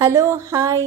Hello, hi.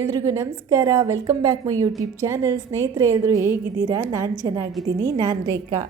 ಎಲ್ರಿಗೂ ನಮಸ್ಕಾರ. Welcome back my YouTube channel ಸ್ನೇಹಿತರೆ ಎಲ್ಲರೂ ಹೇಗಿದ್ದೀರಾ? ನಾನು ಚೆನ್ನಾಗಿದ್ದೀನಿ. ನಾನು ರೇಖಾ.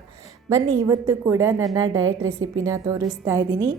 ಬನ್ನಿ, ಇವತ್ತು ಕೂಡ ನನ್ನ ಡಯಟ್ ರೆಸಿಪಿನ ತೋರಿಸ್ತಾ ಇದ್ದೀನಿ.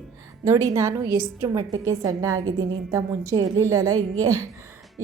ನೋಡಿ, ನಾನು ಎಷ್ಟು ಮಟ್ಟಕ್ಕೆ ಸಣ್ಣ ಆಗಿದ್ದೀನಿ ಅಂತ ಮುಂಚೆ ಇರಲಿಲ್ಲಲ್ಲ, ಹಿಂಗೆ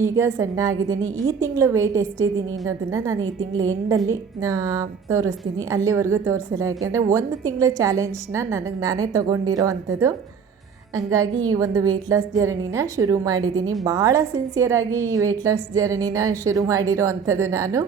ಈಗ ಸಣ್ಣ ಆಗಿದ್ದೀನಿ. ಈ ತಿಂಗಳು ವೆಯ್ಟ್ ಎಷ್ಟಿದ್ದೀನಿ ಅನ್ನೋದನ್ನು ನಾನು ಈ ತಿಂಗಳು ಎಂಡಲ್ಲಿ ತೋರಿಸ್ತೀನಿ. ಅಲ್ಲಿವರೆಗೂ ತೋರಿಸಲ್ಲ. ಯಾಕೆಂದರೆ, ಒಂದು ತಿಂಗಳ ಚಾಲೆಂಜ್ನ ನನಗೆ ನಾನೇ ತೊಗೊಂಡಿರೋ ಅಂಥದ್ದು. ಹಂಗಾಗಿ ಈ ಒಂದು ವೆಯ್ಟ್ ಲಾಸ್ ಜರ್ನಿನ ಶುರು ಮಾಡಿದ್ದೀನಿ. ಭಾಳ ಸಿನ್ಸಿಯರಾಗಿ ಈ ವೆಯ್ಟ್ ಲಾಸ್ ಜರ್ನಿನ ಶುರು ಮಾಡಿರೋ ಅಂಥದ್ದು ನಾನು.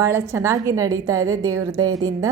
ಭಾಳ ಚೆನ್ನಾಗಿ ನಡೀತಾ ಇದೆ ದೇವ್ರ ದಯದಿಂದ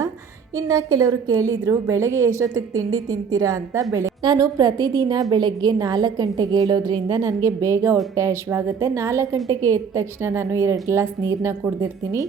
ಇನ್ನು ಕೆಲವರು ಕೇಳಿದರು, ಬೆಳಗ್ಗೆ ಎಷ್ಟೊತ್ತಿಗೆ ತಿಂಡಿ ತಿಂತೀರಾ ಅಂತ ಬೆಳೆ ನಾನು ಪ್ರತಿದಿನ ಬೆಳಗ್ಗೆ ನಾಲ್ಕು ಗಂಟೆಗೆ ಹೇಳೋದ್ರಿಂದ ನನಗೆ ಬೇಗ ಹೊಟ್ಟೆ ಹಶ್ವಾಗುತ್ತೆ. ನಾಲ್ಕು ಗಂಟೆಗೆ ಎದ್ದ ತಕ್ಷಣ ನಾನು ಎರಡು ಗ್ಲಾಸ್ ನೀರನ್ನ ಕುಡ್ದಿರ್ತೀನಿ.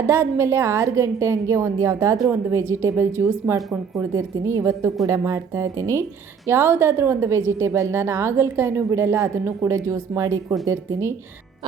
ಅದಾದಮೇಲೆ ಆರು ಗಂಟೆ ಹಂಗೆ ಒಂದು ಯಾವುದಾದ್ರೂ ಒಂದು ವೆಜಿಟೇಬಲ್ ಜ್ಯೂಸ್ ಮಾಡ್ಕೊಂಡು ಕುಡ್ದಿರ್ತೀನಿ. ಇವತ್ತು ಕೂಡ ಮಾಡ್ತಾ ಇದ್ದೀನಿ. ಯಾವುದಾದ್ರೂ ಒಂದು ವೆಜಿಟೇಬಲ್, ನಾನು ಹಾಗಲಕಾಯಿನೂ ಬಿಡಲ್ಲ, ಅದನ್ನು ಕೂಡ ಜ್ಯೂಸ್ ಮಾಡಿ ಕುಡ್ದಿರ್ತೀನಿ.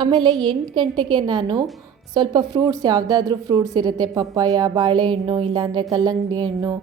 ಆಮೇಲೆ ಎಂಟು ಗಂಟೆಗೆ ನಾನು ಸ್ವಲ್ಪ ಫ್ರೂಟ್ಸ್, ಯಾವುದಾದ್ರೂ ಫ್ರೂಟ್ಸ್ ಇರುತ್ತೆ, ಪಪ್ಪಾಯ, ಬಾಳೆಹಣ್ಣು, ಇಲ್ಲಾಂದರೆ ಕಲ್ಲಂಗಡಿ ಹಣ್ಣು,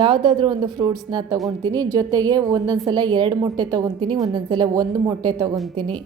ಯಾವುದಾದ್ರೂ ಒಂದು ಫ್ರೂಟ್ಸ್ನ ತೊಗೊತೀನಿ. ಜೊತೆಗೆ ಒಂದೊಂದು ಸಲ ಎರಡು ಮೊಟ್ಟೆ ತೊಗೊತೀನಿ ಒಂದೊಂದು ಸಲ ಒಂದು ಮೊಟ್ಟೆ ತೊಗೊತೀನಿ.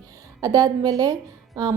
ಅದಾದಮೇಲೆ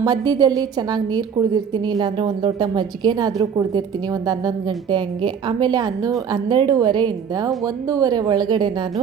ಮಧ್ಯದಲ್ಲಿ ಚೆನ್ನಾಗಿ ನೀರು ಕುಡಿದಿರ್ತೀನಿ, ಇಲ್ಲಾಂದರೆ ಒಂದು ಲೋಟ ಮಜ್ಜಿಗೆನಾದರೂ ಕುಡಿದಿರ್ತೀನಿ, ಒಂದು ಹನ್ನೊಂದು ಗಂಟೆ ಹಂಗೆ. ಆಮೇಲೆ ಹನ್ನು, ಹನ್ನೆರಡೂವರೆಯಿಂದ ಒಂದೂವರೆ ಒಳಗಡೆ ನಾನು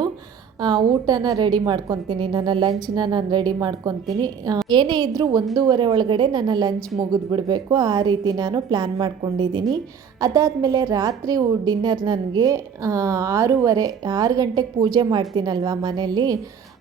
ಊಟನ ರೆಡಿ ಮಾಡ್ಕೊತೀನಿ, ನನ್ನ ಲಂಚ್ನ ನಾನು ರೆಡಿ ಮಾಡ್ಕೊತೀನಿ. ಏನೇ ಇದ್ದರೂ ಒಂದೂವರೆ ಒಳಗಡೆ ನನ್ನ ಲಂಚ್ ಮುಗಿದು ಬಿಡಬೇಕು. ಆ ರೀತಿ ನಾನು ಪ್ಲ್ಯಾನ್ ಮಾಡ್ಕೊಂಡಿದ್ದೀನಿ. ಅದಾದಮೇಲೆ ರಾತ್ರಿ ಡಿನ್ನರ್ ನನಗೆ ಆರೂವರೆ, ಆರು ಗಂಟೆಗೆ ಪೂಜೆ ಮಾಡ್ತೀನಲ್ವ ಮನೇಲಿ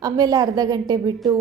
ಆಮೇಲೆ ಅರ್ಧ ಗಂಟೆ ಬಿಟ್ಟು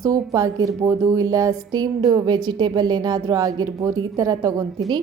ಸೂಪ್ ಆಗಿರ್ಬೋದು ಇಲ್ಲ ಸ್ಟೀಮ್ಡ್ ವೆಜಿಟೇಬಲ್ ಏನಾದರೂ ಆಗಿರ್ಬೋದು ಈ ಥರ ತೊಗೊತೀನಿ.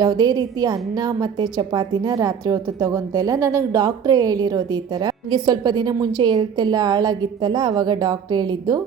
ಯಾವುದೇ ರೀತಿ ಅನ್ನ ಮತ್ತು ಚಪಾತಿನ ರಾತ್ರಿ ಹೊತ್ತು ತೊಗೊತಾ ಇಲ್ಲ. ನನಗೆ ಡಾಕ್ಟ್ರೇ ಹೇಳಿರೋದು ಈ ಥರ. ನನಗೆ ಸ್ವಲ್ಪ ದಿನ ಮುಂಚೆ ಎಲ್ತೆಲ್ಲ ಹಾಳಾಗಿತ್ತಲ್ಲ ಆವಾಗ ಡಾಕ್ಟ್ರ್ ಹೇಳಿದ್ದು.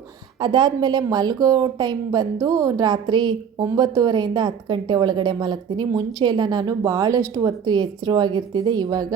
ಅದಾದಮೇಲೆ ಮಲಗೋ ಟೈಮ್ ಬಂದು ರಾತ್ರಿ ಒಂಬತ್ತುವರೆಯಿಂದ ಹತ್ತು ಗಂಟೆ ಒಳಗಡೆ ಮಲಗ್ತೀನಿ. ಮುಂಚೆ ಎಲ್ಲ ನಾನು ಭಾಳಷ್ಟು ಹೊತ್ತು ಎಚ್ಚರವಾಗಿರ್ತಿದ್ದೆ, ಇವಾಗ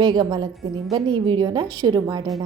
ಬೇಗ ಮಲಗ್ತೀನಿ. ಬನ್ನಿ ಈ ವಿಡಿಯೋನ ಶುರು ಮಾಡೋಣ.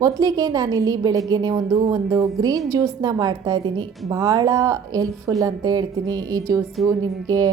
ಮೊದಲಿಗೆ ನಾನಿಲ್ಲಿ ಬೆಳಗ್ಗೆನೇ ಒಂದು ಒಂದು ಗ್ರೀನ್ ಜ್ಯೂಸನ್ನ ಮಾಡ್ತಾಯಿದ್ದೀನಿ ಭಾಳ ಹೆಲ್ಪ್ಫುಲ್ ಅಂತ ಹೇಳ್ತೀನಿ ಈ ಜ್ಯೂಸು ನಿಮಗೆ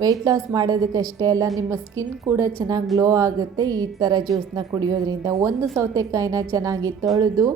ವೆಯ್ಟ್ ಲಾಸ್ ಮಾಡೋದಕ್ಕಷ್ಟೇ ಅಲ್ಲ, ನಿಮ್ಮ ಸ್ಕಿನ್ ಕೂಡ ಚೆನ್ನಾಗಿ ಗ್ಲೋ ಆಗುತ್ತೆ ಈ ಥರ ಜ್ಯೂಸನ್ನ ಕುಡಿಯೋದ್ರಿಂದ. ಒಂದು ಸೌತೆಕಾಯಿನ ಚೆನ್ನಾಗಿ ತೊಳೆದು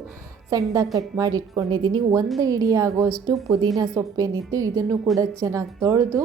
ಸಣ್ಣದಾಗಿ ಕಟ್ ಮಾಡಿ ಇಟ್ಕೊಂಡಿದ್ದೀನಿ. ಒಂದು ಇಡೀ ಆಗೋಷ್ಟು ಪುದೀನ ಸೊಪ್ಪೇನಿತ್ತು, ಇದನ್ನು ಕೂಡ ಚೆನ್ನಾಗಿ ತೊಳೆದು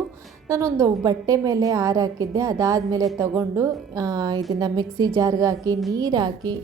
ನಾನೊಂದು ಬಟ್ಟೆ ಮೇಲೆ ಹಾರಾಕಿದ್ದೆ. ಅದಾದಮೇಲೆ ತಗೊಂಡು ಇದನ್ನು ಮಿಕ್ಸಿ ಜಾರ್ಗೆ ಹಾಕಿ, ನೀರು ಹಾಕಿ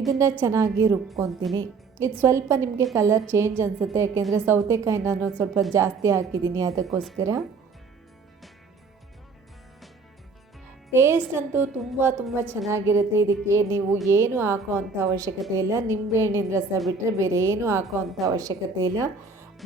ಇದನ್ನು ಚೆನ್ನಾಗಿ ರುಬ್ಕೊತೀನಿ. ಇದು ಸ್ವಲ್ಪ ನಿಮಗೆ ಕಲರ್ ಚೇಂಜ್ ಅನಿಸುತ್ತೆ, ಯಾಕೆಂದರೆ ಸೌತೆಕಾಯಿ ನಾನು ಸ್ವಲ್ಪ ಜಾಸ್ತಿ ಹಾಕಿದ್ದೀನಿ ಅದಕ್ಕೋಸ್ಕರ. ಟೇಸ್ಟ್ ಅಂತೂ ತುಂಬ ತುಂಬ ಚೆನ್ನಾಗಿರುತ್ತೆ. ಇದಕ್ಕೆ ನೀವು ಏನು ಹಾಕೋ ಅಂಥ ಅವಶ್ಯಕತೆ ಇಲ್ಲ. ನಿಂಬೆಹಣ್ಣಿನ ರಸ ಬಿಟ್ಟರೆ ಬೇರೆ ಏನು ಹಾಕೋ ಅಂಥ ಅವಶ್ಯಕತೆ ಇಲ್ಲ.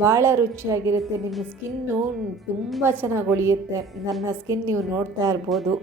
ಭಾಳ ರುಚಿಯಾಗಿರುತ್ತೆ. ನಿಮ್ಮ ಸ್ಕಿನ್ನು ತುಂಬ ಚೆನ್ನಾಗಿ ಉಳಿಯುತ್ತೆ. ನನ್ನ ಸ್ಕಿನ್ ನೀವು ನೋಡ್ತಾ ಇರ್ಬೋದು.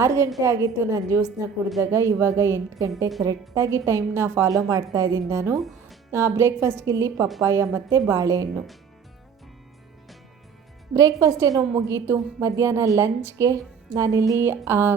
ಆರು ಗಂಟೆ ಆಗಿತ್ತು ನಾನು ಜ್ಯೂಸನ್ನ ಕುಡಿದಾಗ, ಇವಾಗ ಎಂಟು ಗಂಟೆ ಕರೆಕ್ಟಾಗಿ ಟೈಮ್ನ ಫಾಲೋ ಮಾಡ್ತಾ ಇದ್ದೀನಿ ನಾನು. ಬ್ರೇಕ್ಫಾಸ್ಟ್ಗೆ ಇಲ್ಲಿ ಪಪ್ಪಾಯ ಮತ್ತು ಬಾಳೆಹಣ್ಣು. ಬ್ರೇಕ್ಫಾಸ್ಟ್ ಏನೋ ಮುಗೀತು. ಮಧ್ಯಾಹ್ನ ಲಂಚ್ಗೆ ನಾನಿಲ್ಲಿ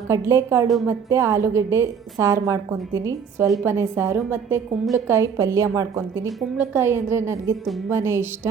ಕಡಲೆಕಾಳು ಮತ್ತು ಆಲೂಗಡ್ಡೆ ಸಾರು ಮಾಡ್ಕೊತೀನಿ. ಸ್ವಲ್ಪನೇ ಸಾರು ಮತ್ತು ಕುಂಬಳಕಾಯಿ ಪಲ್ಯ ಮಾಡ್ಕೊತೀನಿ. ಕುಂಬಳಕಾಯಿ ಅಂದರೆ ನನಗೆ ತುಂಬಾ ಇಷ್ಟ.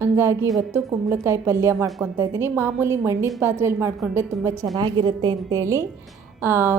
ಹಂಗಾಗಿ ಇವತ್ತು ಕುಂಬಳಕಾಯಿ ಪಲ್ಯ ಮಾಡ್ಕೊತಾ ಇದ್ದೀನಿ. ಮಾಮೂಲಿ ಮಣ್ಣಿನ ಪಾತ್ರೆಯಲ್ಲಿ ಮಾಡಿಕೊಂಡ್ರೆ ತುಂಬ ಚೆನ್ನಾಗಿರುತ್ತೆ ಅಂತೇಳಿ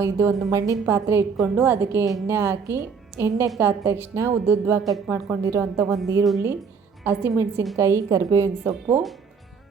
ಇದು ಒಂದು ಮಣ್ಣಿನ ಪಾತ್ರೆ ಇಟ್ಕೊಂಡು ಅದಕ್ಕೆ ಎಣ್ಣೆ ಹಾಕಿ, ಎಣ್ಣೆ ಕಾದ ತಕ್ಷಣ ಉದ್ದುದ್ವಾಗಿ ಕಟ್ ಮಾಡ್ಕೊಂಡಿರೋವಂಥ ಒಂದು ಈರುಳ್ಳಿ, ಹಸಿಮೆಣಸಿನ್ಕಾಯಿ, ಕರಿಬೇವಿನ ಸೊಪ್ಪು,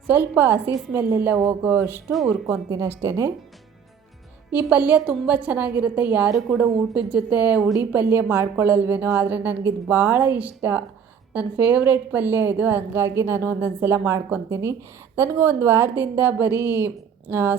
ಸ್ವಲ್ಪ ಹಸಿ ಸ್ಮೆಲ್ಲೆಲ್ಲ ಹೋಗೋಷ್ಟು ಹುರ್ಕೊತೀನಿ ಅಷ್ಟೇ ಈ ಪಲ್ಯ ತುಂಬ ಚೆನ್ನಾಗಿರುತ್ತೆ. ಯಾರು ಕೂಡ ಊಟದ ಜೊತೆ ಉಡಿ ಪಲ್ಯ ಮಾಡ್ಕೊಳ್ಳಲ್ವೇನೋ ಆದರೆ ನನಗಿದು ಭಾಳ ಇಷ್ಟ. ನನ್ನ ಫೇವ್ರೇಟ್ ಪಲ್ಯ ಇದು, ಹಂಗಾಗಿ ನಾನು ಒಂದೊಂದು ಸಲ ಮಾಡ್ಕೊತೀನಿ. ನನಗೂ ಒಂದು ವಾರದಿಂದ ಬರೀ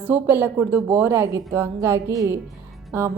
ಸೂಪೆಲ್ಲ ಕುಡಿದು ಬೋರ್ ಆಗಿತ್ತು. ಹಂಗಾಗಿ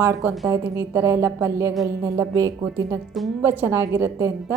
ಮಾಡ್ಕೊತಾ ಇದ್ದೀನಿ ಈ ಥರ ಎಲ್ಲ ಪಲ್ಯಗಳನ್ನೆಲ್ಲ ಬೇಕು. ತಿನ್ನೋಕ್ಕೆ ತುಂಬ ಚೆನ್ನಾಗಿರುತ್ತೆ ಅಂತ.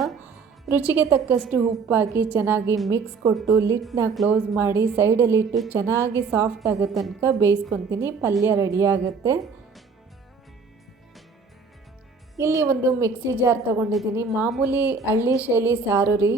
ರುಚಿಗೆ ತಕ್ಕಷ್ಟು ಉಪ್ಪಾಕಿ ಚೆನ್ನಾಗಿ ಮಿಕ್ಸ್ ಕೊಟ್ಟು ಲಿಟ್ನ ಕ್ಲೋಸ್ ಮಾಡಿ ಸೈಡಲ್ಲಿಟ್ಟು ಚೆನ್ನಾಗಿ ಸಾಫ್ಟ್ ಆಗೋ ತನಕ ಬೇಯಿಸ್ಕೊತೀನಿ. ಪಲ್ಯ ರೆಡಿ ಆಗುತ್ತೆ. ಇಲ್ಲಿ ಒಂದು ಮಿಕ್ಸಿ ಜಾರ್ ತೊಗೊಂಡಿದ್ದೀನಿ. ಮಾಮೂಲಿ ಹಳ್ಳಿ ಶೈಲಿ ಸಾರು ರೀ.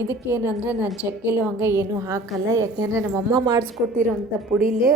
ಇದಕ್ಕೇನಂದರೆ ನಾನು ಚಕ್ಕೆ ಲವಂಗ ಏನೂ ಹಾಕಲ್ಲ. ಯಾಕೆಂದರೆ ನಮ್ಮಮ್ಮ ಮಾಡಿಸ್ಕೊಟ್ಟಿರೋಂಥ ಪುಡಿಲೇ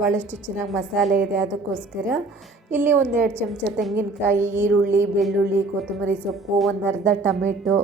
ಭಾಳಷ್ಟು ಚೆನ್ನಾಗಿ ಮಸಾಲೆ ಇದೆ ಅದಕ್ಕೋಸ್ಕರ. ಇಲ್ಲಿ ಒಂದೆರಡು ಚಮಚ ತೆಂಗಿನಕಾಯಿ, ಈರುಳ್ಳಿ, ಬೆಳ್ಳುಳ್ಳಿ, ಕೊತ್ತಂಬರಿ ಸೊಪ್ಪು, ಒಂದು ಅರ್ಧ ಟೊಮೆಟೊ,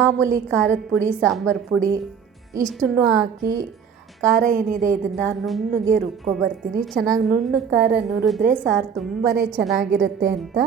ಮಾಮೂಲಿ ಖಾರದ ಪುಡಿ, ಸಾಂಬಾರು ಪುಡಿ, ಇಷ್ಟನ್ನು ಹಾಕಿ ಖಾರ ಏನಿದೆ ಇದನ್ನು ನುಣ್ಣಗೆ ರುಬ್ಕೊಬರ್ತೀನಿ ಚೆನ್ನಾಗಿ ನುಣ್ಣು ಖಾರ ನುರಿದ್ರೆ ಸಾರು ತುಂಬಾ ಚೆನ್ನಾಗಿರುತ್ತೆ ಅಂತ.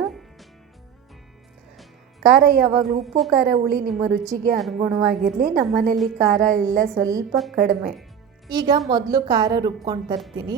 ಖಾರ ಯಾವಾಗಲೂ ಉಪ್ಪು, ಖಾರ, ಹುಳಿ ನಿಮ್ಮ ರುಚಿಗೆ ಅನುಗುಣವಾಗಿರಲಿ. ನಮ್ಮ ಮನೇಲಿ ಖಾರ ಎಲ್ಲ ಸ್ವಲ್ಪ ಕಡಿಮೆ. ಈಗ ಮೊದಲು ಖಾರ ರುಬ್ಕೊಂಡು ತರ್ತೀನಿ.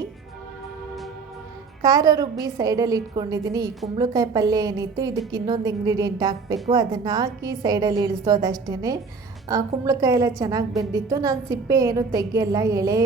ಖಾರ ರುಬ್ಬಿ ಸೈಡಲ್ಲಿ ಇಟ್ಕೊಂಡಿದ್ದೀನಿ. ಈ ಕುಂಬಳಕಾಯಿ ಪಲ್ಯ ಏನಿತ್ತು, ಇದಕ್ಕೆ ಇನ್ನೊಂದು ಇಂಗ್ರೀಡಿಯೆಂಟ್ ಹಾಕಬೇಕು. ಅದನ್ನು ಹಾಕಿ ಸೈಡಲ್ಲಿ ಇಳಿಸೋದಷ್ಟೇ ಕುಂಬಳಕಾಯಿ ಎಲ್ಲ ಚೆನ್ನಾಗಿ ಬೆಂದಿತ್ತು. ನಾನು ಸಿಪ್ಪೆ ಏನು ತೆಗೆಯಲ್ಲ, ಎಳೆ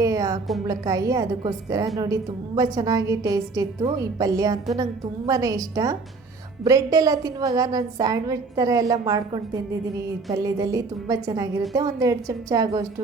ಕುಂಬಳಕಾಯಿ, ಅದಕ್ಕೋಸ್ಕರ ನೋಡಿ ತುಂಬ ಚೆನ್ನಾಗಿ ಟೇಸ್ಟ್ ಇತ್ತು. ಈ ಪಲ್ಯ ಅಂತೂ ನಂಗೆ ತುಂಬಾ ಇಷ್ಟ. ಬ್ರೆಡ್ ಎಲ್ಲ ತಿನ್ನುವಾಗ ನಾನು ಸ್ಯಾಂಡ್ವಿಚ್ ಥರ ಎಲ್ಲ ಮಾಡ್ಕೊಂಡು ತಿಂದಿದ್ದೀನಿ ಈ ಪಲ್ಯದಲ್ಲಿ. ತುಂಬ ಚೆನ್ನಾಗಿರುತ್ತೆ. ಒಂದೆರಡು ಚಮಚ ಆಗೋಷ್ಟು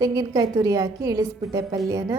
ತೆಂಗಿನಕಾಯಿ ತುರಿ ಹಾಕಿ ಇಳಿಸ್ಬಿಟ್ಟೆ ಪಲ್ಯನ.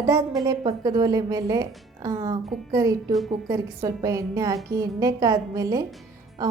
ಅದಾದಮೇಲೆ ಪಕ್ಕದ ಒಲೆ ಮೇಲೆ ಕುಕ್ಕರ್ ಇಟ್ಟು ಕುಕ್ಕರ್ಗೆ ಸ್ವಲ್ಪ ಎಣ್ಣೆ ಹಾಕಿ, ಎಣ್ಣೆ ಕಾದ್ಮೇಲೆ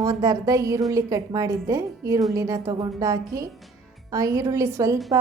ಒಂದು ಅರ್ಧ ಈರುಳ್ಳಿ ಕಟ್ ಮಾಡಿದ್ದೆ. ಈರುಳ್ಳಿನ ತೊಗೊಂಡು ಹಾಕಿ ಆ, ಈರುಳ್ಳಿ ಸ್ವಲ್ಪ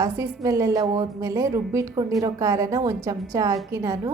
ಹಸಿ ಸ್ಮೆಲ್ಲೆಲ್ಲ ಹೋದ್ಮೇಲೆ ರುಬ್ಬಿಟ್ಕೊಂಡಿರೋ ಖಾರನ ಒಂದು ಚಮಚ ಹಾಕಿ ನಾನು,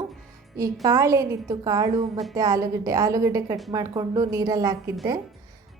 ಈ ಕಾಳೇನಿತ್ತು ಕಾಳು ಮತ್ತು ಆಲೂಗಡ್ಡೆ ಆಲೂಗಡ್ಡೆ ಕಟ್ ಮಾಡಿಕೊಂಡು ನೀರಲ್ಲಿ ಹಾಕಿದ್ದೆ.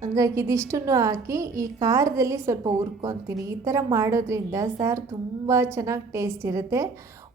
ಹಂಗಾಗಿ ಇದಿಷ್ಟನ್ನು ಹಾಕಿ, ಈ ಖಾರದಲ್ಲಿ ಸ್ವಲ್ಪ ಹುರ್ಕೊತೀನಿ. ಈ ಥರ ಮಾಡೋದ್ರಿಂದ ಸಾರು ತುಂಬ ಚೆನ್ನಾಗಿ ಟೇಸ್ಟ್ ಇರುತ್ತೆ.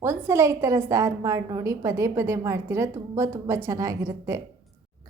ಒಂದು ಸಲ ಈ ಥರ ಸಾರು ಮಾಡಿ ನೋಡಿ, ಪದೇ ಪದೇ ಮಾಡ್ತೀರಾ, ತುಂಬ ತುಂಬ ಚೆನ್ನಾಗಿರುತ್ತೆ.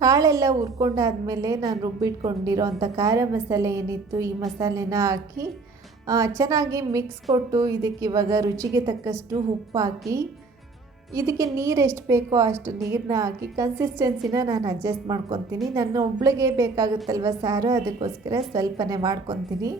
ಕಾಳೆಲ್ಲ ಹುರ್ಕೊಂಡಾದ್ಮೇಲೆ ನಾನು ರುಬ್ಬಿಟ್ಕೊಂಡಿರೋ ಅಂಥ ಖಾರ ಮಸಾಲೆ ಏನಿತ್ತು, ಈ ಮಸಾಲೆನ ಹಾಕಿ ಚೆನ್ನಾಗಿ ಮಿಕ್ಸ್ ಕೊಟ್ಟು ಇದಕ್ಕೆ ಇವಾಗ ರುಚಿಗೆ ತಕ್ಕಷ್ಟು ಉಪ್ಪು ಹಾಕಿ, ಇದಕ್ಕೆ ನೀರು ಎಷ್ಟು ಬೇಕೋ ಅಷ್ಟು ನೀರನ್ನ ಹಾಕಿ ಕನ್ಸಿಸ್ಟೆನ್ಸಿನ ನಾನು ಅಡ್ಜಸ್ಟ್ ಮಾಡ್ಕೊತೀನಿ. ನನ್ನ ಒಬ್ಳಿಗೆ ಬೇಕಾಗುತ್ತಲ್ವ ಸಾರು, ಅದಕ್ಕೋಸ್ಕರ ಸ್ವಲ್ಪನೇ ಮಾಡ್ಕೊತೀನಿ.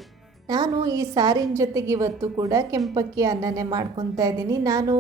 ನಾನು ಈ ಸಾರಿನ ಜೊತೆಗೆ ಇವತ್ತು ಕೂಡ ಕೆಂಪಕ್ಕಿ ಅನ್ನನೇ ಮಾಡ್ಕೊತಾ ಇದ್ದೀನಿ. ನಾನು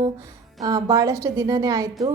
ಭಾಳಷ್ಟು ದಿನವೇ ಆಯಿತು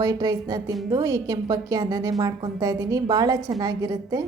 ವೈಟ್ ರೈಸ್ನ ತಿಂದು, ಈ ಕೆಂಪಕ್ಕಿ ಅನ್ನನೇ ಮಾಡ್ಕೊತಾ ಇದ್ದೀನಿ. ಭಾಳ ಚೆನ್ನಾಗಿರುತ್ತೆ.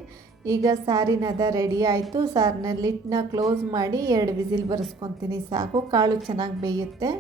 ಈಗ ಸಾರಿನ ಅದ ರೆಡಿ ಆಯಿತು. ಸಾರಿನ ಲಿಟ್ನ ಕ್ಲೋಸ್ ಮಾಡಿ ಎರಡು ವಿಸಿಲ್ ಬರೆಸ್ಕೊತೀನಿ, ಸಾಕು. ಕಾಳು ಚೆನ್ನಾಗಿ ಬೇಯುತ್ತೆ.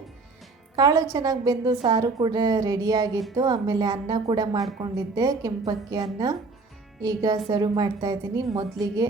ಕಾಳು ಚೆನ್ನಾಗಿ ಬೆಂದು ಸಾರು ಕೂಡ ರೆಡಿಯಾಗಿತ್ತು ಆಮೇಲೆ ಅನ್ನ ಕೂಡ ಮಾಡ್ಕೊಂಡಿದ್ದೆ, ಕೆಂಪಕ್ಕಿ ಅನ್ನ. ಈಗ ಸರ್ವ್ ಮಾಡ್ತಾಯಿದ್ದೀನಿ ಮೊದಲಿಗೆ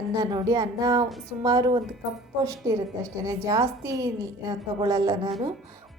ಅನ್ನ ನೋಡಿ. ಅನ್ನ ಸುಮಾರು ಒಂದು ಕಪ್ಪಷ್ಟು ಇರುತ್ತೆ ಅಷ್ಟೇ ಜಾಸ್ತಿ ತಗೊಳ್ಳಲ್ಲ ನಾನು.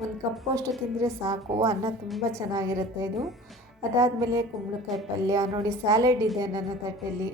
ಒಂದು ಕಪ್ಪಷ್ಟು ತಿಂದರೆ ಸಾಕು, ಅನ್ನ ತುಂಬ ಚೆನ್ನಾಗಿರುತ್ತೆ ಇದು. ಅದಾದಮೇಲೆ ಕುಂಬಳಕಾಯಿ ಪಲ್ಯ, ನೋಡಿ ಸ್ಯಾಲೆಡ್ ಇದೆ ನನ್ನ ತಟ್ಟೆಯಲ್ಲಿ.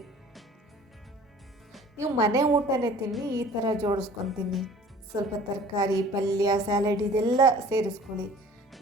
ನೀವು ಮನೆ ಊಟನೇ ತಿನ್ನಿ, ಈ ಥರ ಜೋಡಿಸ್ಕೊತೀನಿ. ಸ್ವಲ್ಪ ತರಕಾರಿ, ಪಲ್ಯ ಸ್ಯಾಲೆಡ್ ಇದೆಲ್ಲ ಸೇರಿಸ್ಕೊಳ್ಳಿ.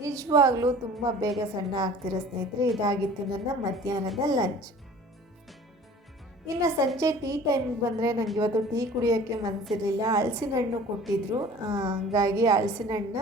ನಿಜವಾಗ್ಲೂ ತುಂಬ ಬೇಗ ಸಣ್ಣ ಆಗ್ತಿರೋ ಸ್ನೇಹಿತರೆ, ಇದಾಗಿತ್ತು ನನ್ನ ಮಧ್ಯಾಹ್ನದ ಲಂಚ್ ಇನ್ನು ಸಂಜೆ ಟೀ ಟೈಮಿಗೆ ಬಂದರೆ ನನಗೆ ಇವತ್ತು ಟೀ ಕುಡಿಯೋಕ್ಕೆ ಮನಸ್ಸಿರಲಿಲ್ಲ ಹಲಸಿನ ಹಣ್ಣು ಕೊಟ್ಟಿದ್ದರು ಹಂಗಾಗಿ ಹಲಸಿನ ಹಣ್ಣ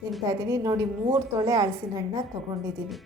ತಿಂತಾಯಿದ್ದೀನಿ ನೋಡಿ, ಮೂರು ತೊಳೆ ಹಳಸಿನ ಹಣ್ಣ ತೊಗೊಂಡಿದ್ದೀನಿ.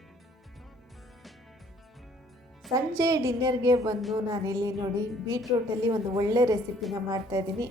ಸಂಜೆ ಡಿನ್ನರ್ಗೆ ಬಂದು ನಾನಿಲ್ಲಿ ನೋಡಿ ಬೀಟ್ರೂಟಲ್ಲಿ ಒಂದು ಒಳ್ಳೆ ರೆಸಿಪಿನ ಮಾಡ್ತಾಯಿದ್ದೀನಿ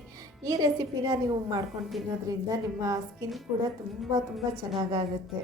ಈ ರೆಸಿಪಿನ ನೀವು ಮಾಡ್ಕೊಂಡು ತಿನ್ನೋದ್ರಿಂದ ನಿಮ್ಮ ಸ್ಕಿನ್ ಕೂಡ ತುಂಬ ತುಂಬ ಚೆನ್ನಾಗಾಗುತ್ತೆ.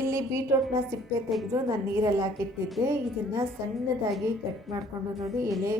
ಇಲ್ಲಿ ಬೀಟ್ರೂಟ್ನ ಸಿಪ್ಪೆ ತೆಗೆದು ನಾನು ನೀರಲ್ಲಿ ಹಾಕಿಟ್ಟಿದ್ದೆ. ಇದನ್ನು ಸಣ್ಣದಾಗಿ ಕಟ್ ಮಾಡಿಕೊಂಡು ನೋಡಿ ಎಲೆ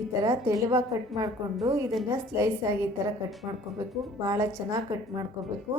ಈ ಥರ ತೆಳುವಾಗಿ ಕಟ್ ಮಾಡಿಕೊಂಡು ಇದನ್ನು ಸ್ಲೈಸ್ ಆಗಿ ಈ ಥರ ಕಟ್ ಮಾಡ್ಕೋಬೇಕು. ಭಾಳ ಚೆನ್ನಾಗಿ ಕಟ್ ಮಾಡ್ಕೋಬೇಕು.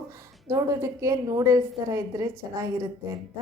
ನೋಡೋದಕ್ಕೆ ನೂಡಲ್ಸ್ ಥರ ಇದ್ದರೆ ಚೆನ್ನಾಗಿರುತ್ತೆ ಅಂತ.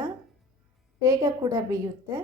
ಬೇಗ ಕೂಡ ಬೇಯುತ್ತೆ.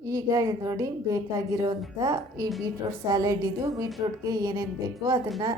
ಈಗ ನೋಡಿ ಬೇಕಾಗಿರೋಂಥ ಈ ಬೀಟ್ರೋಟ್ ಸ್ಯಾಲೆಡ್ ಇದು. ಬೀಟ್ರೋಟ್ಗೆ ಏನೇನು ಬೇಕೋ ಅದನ್ನು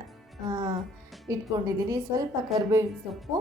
ಇಟ್ಕೊಂಡಿದ್ದೀನಿ ಸ್ವಲ್ಪ ಕರಿಬೇವಿನ ಸೊಪ್ಪು,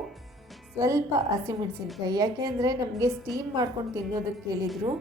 ಸ್ವಲ್ಪ ಹಸಿಮೆಣಸಿನ್ಕಾಯಿ. ಯಾಕೆಂದರೆ ನಮಗೆ ಸ್ಟೀಮ್ ಮಾಡ್ಕೊಂಡು ತಿನ್ನೋದಕ್ಕೆ ಹೇಳಿದರು.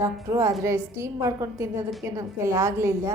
ಡಾಕ್ಟ್ರು, ಆದರೆ ಸ್ಟೀಮ್ ಮಾಡ್ಕೊಂಡು ತಿನ್ನೋದಕ್ಕೆ ನಮ್ಮ ಕೈಲಿ ಆಗಲಿಲ್ಲ.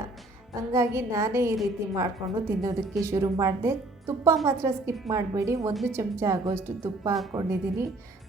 ಹಂಗಾಗಿ ನಾನೇ ಈ ರೀತಿ ಮಾಡಿಕೊಂಡು ತಿನ್ನೋದಕ್ಕೆ ಶುರು ಮಾಡಿದೆ. ತುಪ್ಪ ಮಾತ್ರ ಸ್ಕಿಪ್ ಮಾಡಬೇಡಿ. ಒಂದು ಚಮಚ ಆಗೋಷ್ಟು ತುಪ್ಪ ಹಾಕ್ಕೊಂಡಿದ್ದೀನಿ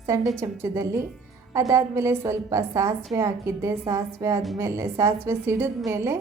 ಸಣ್ಣ ಚಮಚದಲ್ಲಿ. ಅದಾದಮೇಲೆ ಸ್ವಲ್ಪ ಸಾಸಿವೆ ಹಾಕಿದ್ದೆ. ಸಾಸಿವೆ ಆದಮೇಲೆ, ಸಾಸಿವೆ ಸಿಡಿದ ಮೇಲೆ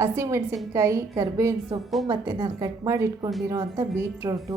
ಹಸಿಮೆಣಸಿನ್ಕಾಯಿ, ಕರಿಬೇವಿನ ಸೊಪ್ಪು ಮತ್ತು ನಾನು ಕಟ್ ಮಾಡಿ ಇಟ್ಕೊಂಡಿರೋ ಅಂಥ ಬೀಟ್ರೋಟು.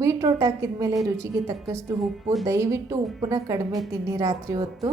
ಬೀಟ್ರೋಟ್ ಹಾಕಿದ ಮೇಲೆ ರುಚಿಗೆ ತಕ್ಕಷ್ಟು ಉಪ್ಪು. ದಯವಿಟ್ಟು ಉಪ್ಪನ್ನ ಕಡಿಮೆ ತಿನ್ನಿ ರಾತ್ರಿ ಹೊತ್ತು.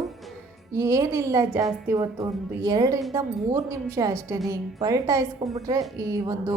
ಏನಿಲ್ಲ ಜಾಸ್ತಿ ಹೊತ್ತು ಒಂದು ಎರಡರಿಂದ ಮೂರು ನಿಮಿಷ ಅಷ್ಟೇ. ಹಿಂಗೆ ಪಲ್ಟಾಯಿಸ್ಕೊಂಬಿಟ್ರೆ ಈ ಒಂದು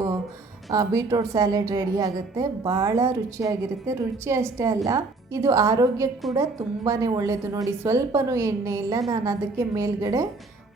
ಬೀಟ್ರೋಟ್ ಸ್ಯಾಲೆಡ್ ರೆಡಿ ಆಗುತ್ತೆ. ಭಾಳ ರುಚಿಯಾಗಿರುತ್ತೆ. ರುಚಿ ಅಷ್ಟೇ ಅಲ್ಲ, ಇದು ಆರೋಗ್ಯಕ್ಕೆ ಕೂಡ ತುಂಬಾ ಒಳ್ಳೆಯದು ನೋಡಿ, ಸ್ವಲ್ಪನೂ ಎಣ್ಣೆ ಇಲ್ಲ. ನಾನು ಅದಕ್ಕೆ ಮೇಲ್ಗಡೆ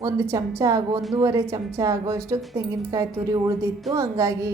ಒಂದು ಚಮಚ ಆಗೋ, ಒಂದೂವರೆ ಚಮಚ ಆಗೋ ಅಷ್ಟು ತೆಂಗಿನಕಾಯಿ ತುರಿ ಉಳಿದಿತ್ತು. ಹಂಗಾಗಿ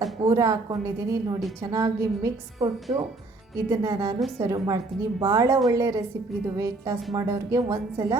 ಅದು ಪೂರ ಹಾಕ್ಕೊಂಡಿದ್ದೀನಿ ನೋಡಿ, ಚೆನ್ನಾಗಿ ಮಿಕ್ಸ್ ಕೊಟ್ಟು ಇದನ್ನು ನಾನು ಸರ್ವ್ ಮಾಡ್ತೀನಿ. ಭಾಳ ಒಳ್ಳೆಯ ರೆಸಿಪಿ ಇದು. ವೆಯ್ಟ್ ಲಾಸ್ ಮಾಡೋರಿಗೆ ಒಂದ್ಸಲ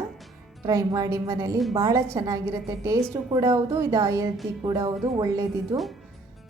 ಟ್ರೈ ಮಾಡಿ ಮನೇಲಿ ಭಾಳ ಚೆನ್ನಾಗಿರುತ್ತೆ. ಟೇಸ್ಟು ಕೂಡ ಹೌದು, ಇದು ಹೆಲ್ತಿ ಕೂಡ ಹೌದು, ಒಳ್ಳೇದಿದು.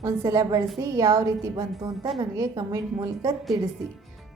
ಒಂದ್ಸಲ ಬಳಸಿ ಯಾವ ರೀತಿ ಬಂತು ಅಂತ ನನಗೆ ಕಮೆಂಟ್ ಮೂಲಕ ತಿಳಿಸಿ.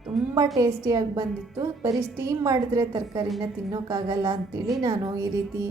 ತುಂಬ ಟೇಸ್ಟಿಯಾಗಿ ಬಂದಿತ್ತು. ಬರೀ ಸ್ಟೀಮ್ ಮಾಡಿದ್ರೆ ತರಕಾರಿನ ತಿನ್ನೋಕ್ಕಾಗಲ್ಲ ಅಂತೇಳಿ ನಾನು ಈ ರೀತಿ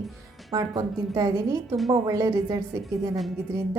ಮಾಡ್ಕೊಂಡು ತಿಂತಾ ಇದ್ದೀನಿ. ತುಂಬ ಒಳ್ಳೆ ರಿಸಲ್ಟ್ ಸಿಕ್ಕಿದೆ ನನಗಿದ್ರಿಂದ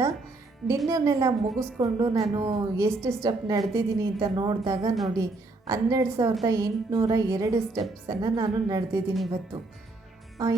ಡಿನ್ನರ್ನೆಲ್ಲ ಮುಗಿಸ್ಕೊಂಡು ನಾನು ಎಷ್ಟು ಸ್ಟೆಪ್ ನಡೆದಿದ್ದೀನಿ ಅಂತ ನೋಡಿದಾಗ ನೋಡಿ, ಹನ್ನೆರಡು ಸಾವಿರದ ಎಂಟುನೂರ ಎರಡು ಸ್ಟೆಪ್ಸನ್ನು ನಾನು ನಡೆದಿದ್ದೀನಿ ಇವತ್ತು.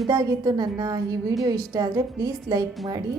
ಇದಾಗಿತ್ತು ನನ್ನ ಈ ವಿಡಿಯೋ ಇಷ್ಟ ಆದರೆ ಪ್ಲೀಸ್ ಲೈಕ್ ಮಾಡಿ,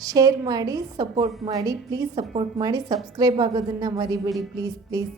ಶೇರ್ ಮಾಡಿ, ಸಪೋರ್ಟ್ ಮಾಡಿ, ಪ್ಲೀಸ್ ಸಪೋರ್ಟ್ ಮಾಡಿ, ಸಬ್ಸ್ಕ್ರೈಬ್ ಆಗೋದನ್ನು ಮರಿಬೇಡಿ please please.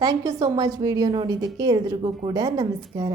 Thank you so much video ನೋಡಿದ್ದಕ್ಕೆ ಎಲ್ರಿಗೂ ಕೂಡ ನಮಸ್ಕಾರ.